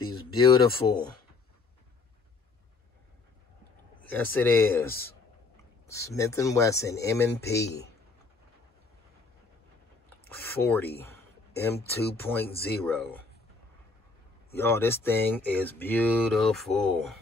She's beautiful. Yes, it is. Smith & Wesson M&P 40 M2.0. Y'all, this thing is beautiful.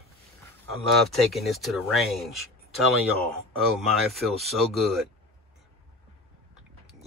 I love taking this to the range. I'm telling y'all, oh my, it feels so good.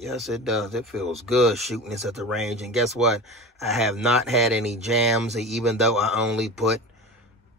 Yes, it does. It feels good shooting this at the range. And guess what? I have not had any jams, even though I only put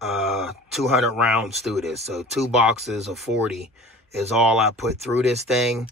uh, 200 rounds through this. So two boxes of 40 is all I put through this thing.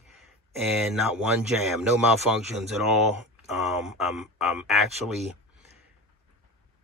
And not one jam. No malfunctions at all. Um, I'm, I'm actually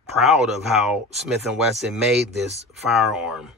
proud of how Smith & Wesson made this firearm.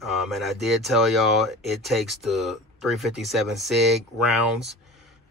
Um, and I did tell y'all it takes the 357 SIG rounds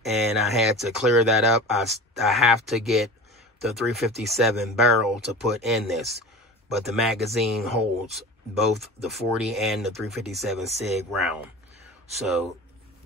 and I had to clear that up. I, I have to get the 357 barrel to put in this, but the magazine holds both the 40 and the 357 SIG round. So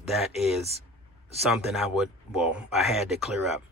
that is something I would, well, I had to clear up.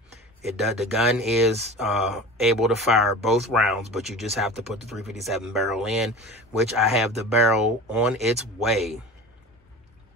It does, the gun is uh, able to fire both rounds, but you just have to put the 357 barrel in, which I have the barrel on its way.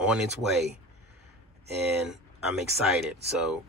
On its way. And I'm excited. So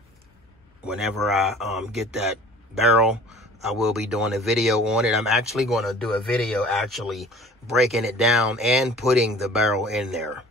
whenever I um, get that barrel, I will be doing a video on it. I'm actually going to do a video actually breaking it down and putting the barrel in there.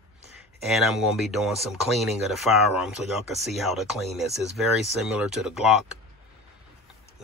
And I'm going to be doing some cleaning of the firearm so y'all can see how to clean this. It's very similar to the Glock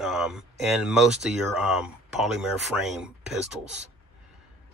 um, and most of your um, polymer frame pistols.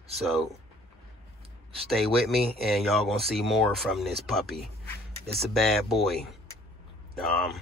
So stay with me and y'all going to see more from this puppy. It's a bad boy. Um,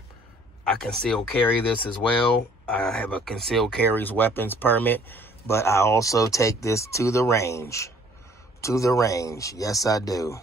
I can conceal carry this as well. I have a concealed carries weapons permit, but I also take this to the range. To the range. Yes, I do.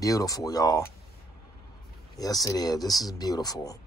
Beautiful, y'all. Yes, it is. This is beautiful.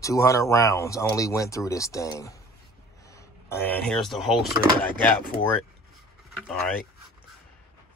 200 rounds only went through this thing. And here's the holster that I got for it. All right.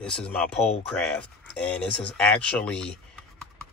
This is my pole craft. And this is actually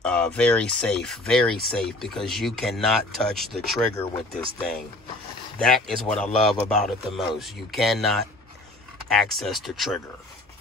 uh, very safe. Very safe because you cannot touch the trigger with this thing. That is what I love about it the most. You cannot access the trigger.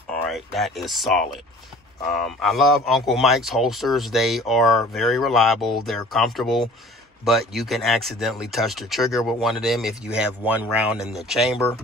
All right, that is solid. Um, I love Uncle Mike's holsters. They are very reliable. They're comfortable, but you can accidentally touch the trigger with one of them if you have one round in the chamber,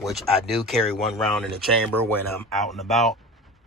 which I do carry one round in the chamber when I'm out and about.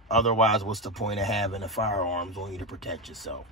Otherwise, what's the point of having the firearms on you to protect yourself?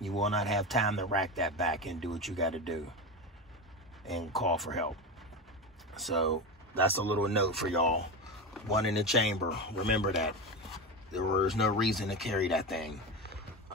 You will not have time to rack that back and do what you got to do and call for help. So that's a little note for y'all one in the chamber. Remember that. There was no reason to carry that thing.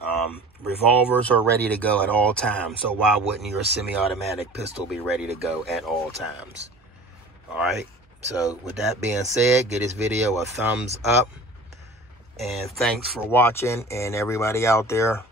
Um, revolvers are ready to go at all times. So why wouldn't your semi-automatic pistol be ready to go at all times? All right. So with that being said, give this video a thumbs up. And thanks for watching. And everybody out there,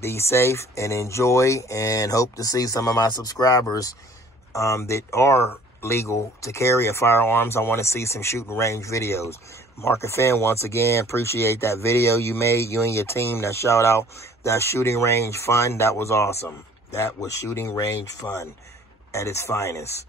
be safe and enjoy. And hope to see some of my subscribers um, that are legal to carry a firearms. I want to see some shooting range videos. Mark Finn, once again, appreciate that video you made, you and your team. That shout out, that shooting range fun. That was awesome. That was shooting range fun at its finest.